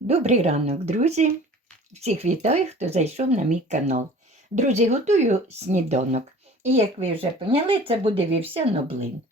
Добрий ранок, друзі! Всіх вітаю, хто зайшов на мій канал. Друзі, готую сніданок. І як ви вже поняли, це буде вівсяно блин.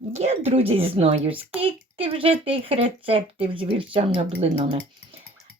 Я, друзі, знаю, скільки вже тих рецептів з вівсяно блинами.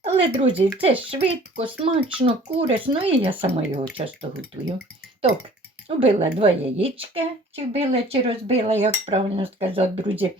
Але, друзі, це швидко, смачно, корисно, і я сама його часто готую. Так, убила два яєчка, чи вбила, чи розбила, як правильно сказати, друзі.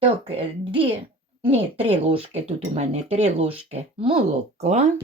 Так, е, дві ні, три ложки тут у мене, три ложки молока.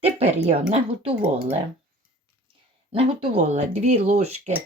Тепер я наготувала, наготувала дві ложки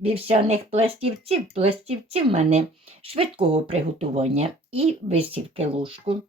вівсяних пластівців. Пластівці в мене швидкого приготування і висівки ложку.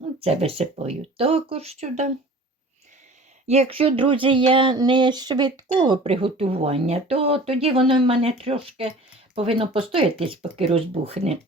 Ну, Це висипаю також сюди. Якщо, друзі, я не швидкого приготування, то тоді воно в мене трошки повинно постоятись, поки розбухне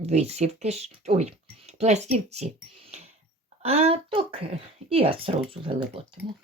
висівки, ой, пластівці. А так я сразу виливатиму.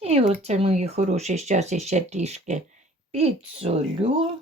І оце мої хороші зараз ще трішки підсолю.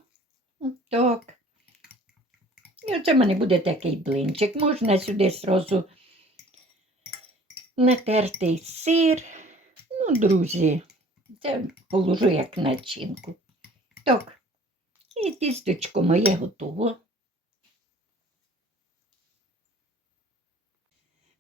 Так. І оце в мене буде такий блинчик. Можна сюди сразу натертий сир. Ну, друзі, це положу як начинку. Так, і тістечко моє готово.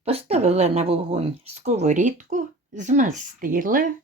Поставила на вогонь сковорідку, змастила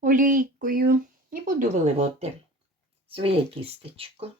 олійкою і буду виливати своє тістечко.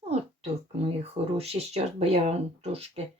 От так, мої хороші, зараз, бо я вам трошки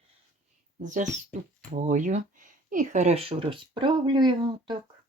заступаю і хорошо розправлю його так.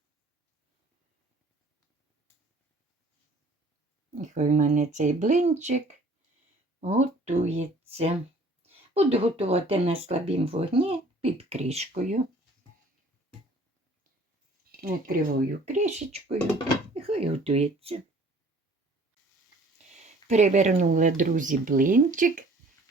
І в мене цей блинчик готується. Буду готувати на слабім вогні під кришкою. Накриваю кришечкою і хай готується. Перевернула, друзі, блинчик.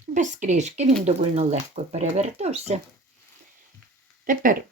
Без кришки він доволі легко перевертався. Тепер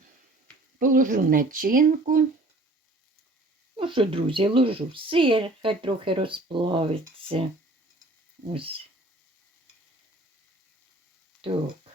положу начинку. Ну що, друзі, ложу сир, хай трохи розплавиться. Ось. Так.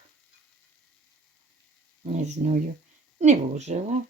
Не знаю, не вложила.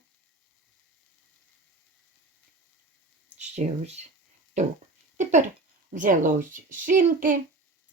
Ще ось. Так. Тепер взяла ось шинки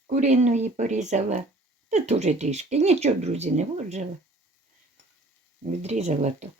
куриної порізала. Та дуже трішки. Нічого, друзі, не вложила. Відрізала так.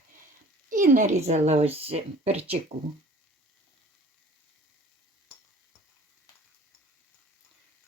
І нарізала ось перчику.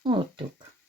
Отак.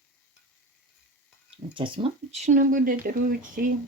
Це смачно буде, друзі.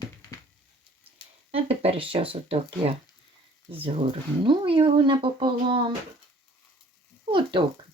А тепер зараз отак я згорну його напополам. Отак.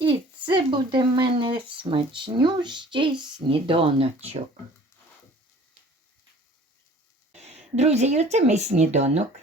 І це буде в мене смачнющий сніданочок. Друзі, оце мій сніданок.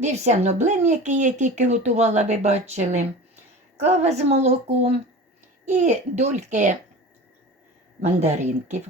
Вівсяно блин, який я тільки готувала, ви бачили. Кава з молоком і дольки мандаринків.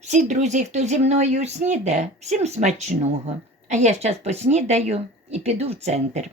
Всі друзі, хто зі мною снідає, всім смачного. А я зараз поснідаю і піду в центр.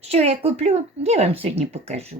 Що я куплю, я вам сьогодні покажу.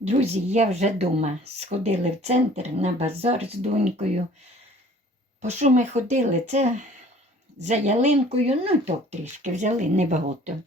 Друзі, я вже вдома. Сходили в центр на базар з донькою. По що ми ходили? Це за ялинкою, ну і так трішки взяли небагато.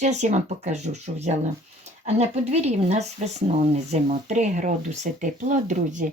Зараз я вам покажу, що взяла. А на подвір'ї в нас весно не зима. 3 градуси тепла, друзі.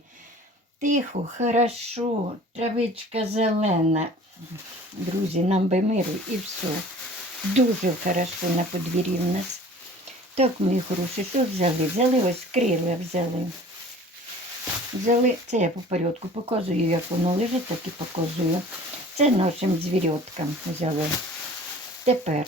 Тихо, хорошо, травичка зелена. Друзі, нам би миру і все. Дуже хорошо на подвір'ї в нас. Так, мої хороші, що взяли? Взяли ось крила взяли. Взяли, це я по порядку показую, як воно лежить, так і показую. Це нашим звіряткам взяли. Тепер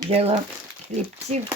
взяла хлібців.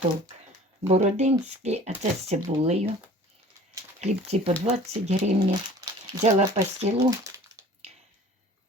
Так, бородинські, а це з цибулею. Хлібці по 20 гривень. Взяла пастілу.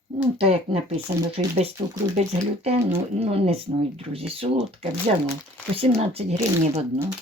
Ну, так як написано, що і без цукру, і без глютену, ну не знаю, друзі, солодка взяла по 17 гривень в одну.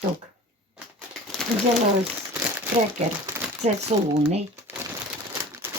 Так. Взяла ось крекер, це солоний.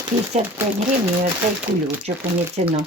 55 гривень, а цей кульочок у ціна.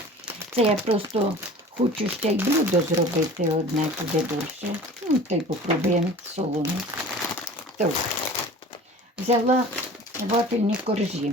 Це я просто Хочу ще й блюдо зробити одне туди більше. Ну, та й попробуємо солону. Так, взяла вафельні коржі.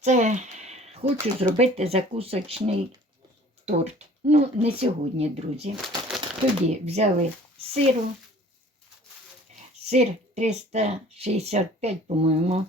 Це хочу зробити закусочний торт. Ну, не сьогодні, друзі. Тоді взяли сиру. Сир 365, по-моєму.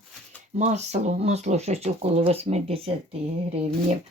Масло, масло щось около 80 гривень.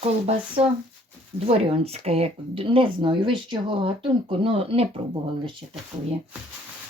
Колбаса дворянська, як, не знаю вищого гатунку, ну не пробувала ще такої.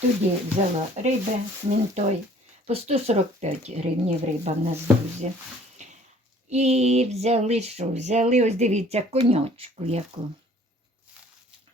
Тоді взяла риби з мінтой по 145 гривень риба в нас друзі. І взяли що? Взяли, ось дивіться, конячку яку.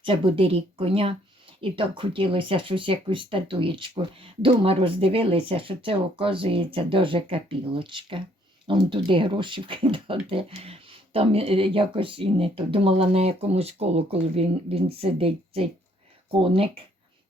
Це буде рік коня. І так хотілося щось якусь статуєчку. Дома роздивилися, що це, оказується, дуже капілочка. Он туди гроші кидати. Там е, якось і не то. Думала на якомусь колу, коли він, він сидить, цей коник,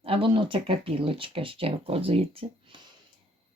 а воно це капілочка ще оказується.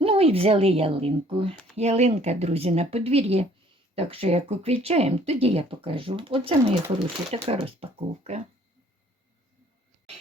Ну і взяли ялинку. Ялинка, друзі, на подвір'ї. Так що як уквічаємо, тоді я покажу. Оце мої хороші, така розпаковка.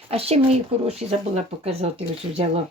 А ще мої хороші забула показати, ось взяла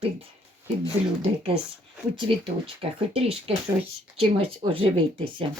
під, під блюдо якесь у цвіточках, хоч трішки щось чимось оживитися.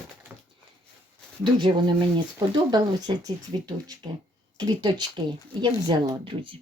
Дуже воно мені сподобалося, ці цвіточки, квіточки. Я взяла, друзі.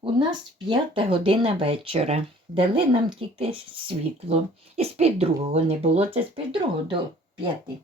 У нас п'ята година вечора. Дали нам тільки світло. І з пів другого не було. Це з пів другого до п'яти.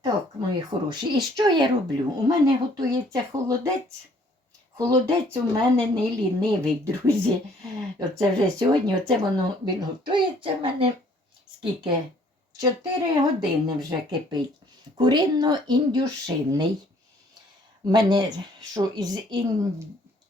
Так, мої хороші. І що я роблю? У мене готується холодець. Холодець у мене не лінивий, друзі. Оце вже сьогодні, оце воно він готується в мене скільки? Чотири години вже кипить. Куринно-індюшинний. У мене що із ін...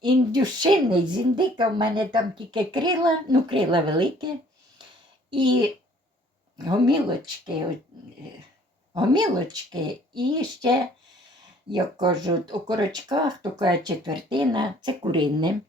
індюшини, з індика в мене там тільки крила, ну крила великі. І гомілочки, гомілочки і ще, як кажуть, у корочках така четвертина, це куринне.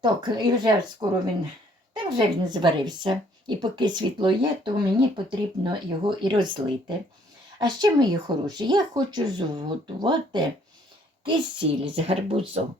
Так, і вже скоро він, та вже він зварився. І поки світло є, то мені потрібно його і розлити. А ще, мої хороші, я хочу зготувати кисіль з гарбузом.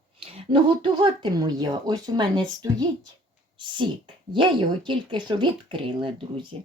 Ну, готуватиму я, ось у мене стоїть сік. Я його тільки що відкрила, друзі.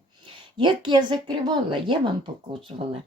Як я закривала, я вам показувала.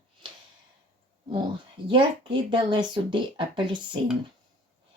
О, я кидала сюди апельсин.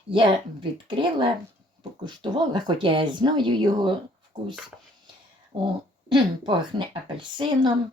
Я відкрила, покуштувала, хоча я знаю його вкус. О, пахне апельсином.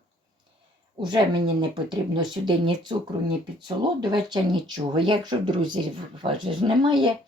Уже мені не потрібно сюди ні цукру, ні підсолодувача, нічого. Якщо, друзі, ж немає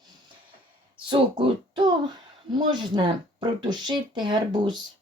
соку, то можна протушити гарбуз,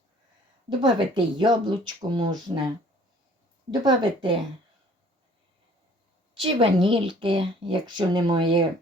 додати яблучко можна, додати чи ванільки, якщо немає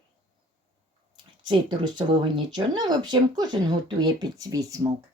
цитрусового нічого. Ну, в общем, кожен готує під свій смак.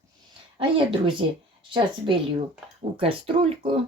А я, друзі, зараз вилью у каструльку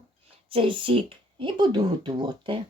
цей сік і буду готувати.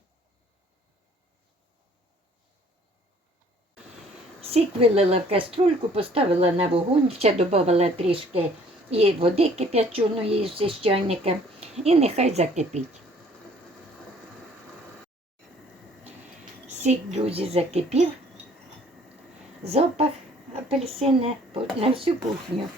Сік вилила в каструльку, поставила на вогонь, ще додала трішки і води кип'яченої з чайника, і нехай закипить. Сік, друзі, закипів, запах апельсини по- на всю кухню.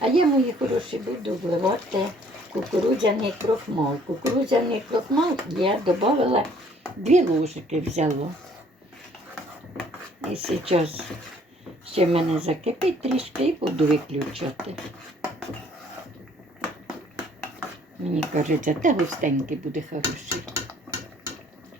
А я, мої хороші, буду вливати кукурудзяний крохмал. Кукурудзяний крохмал я додала дві ложки взяла. І зараз ще в мене закипить трішки і буду виключати. Мені кажеться, та густенький буде хороший.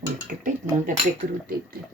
Ой, кипить, треба прикрутити.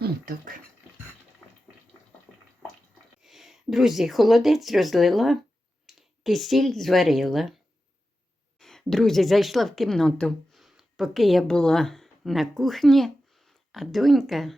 Ну, так. Друзі, холодець розлила, кисіль зварила. Друзі, зайшла в кімнату, поки я була на кухні, а донька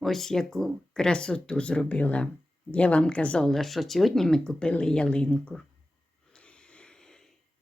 ось яку красоту зробила. Я вам казала, що сьогодні ми купили ялинку.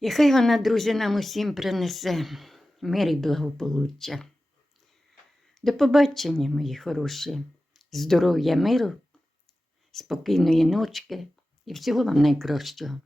І хай вона, друзі, нам усім принесе мир і благополуччя. До побачення, мої хороші, здоров'я, миру, спокійної ночки і всього вам найкращого.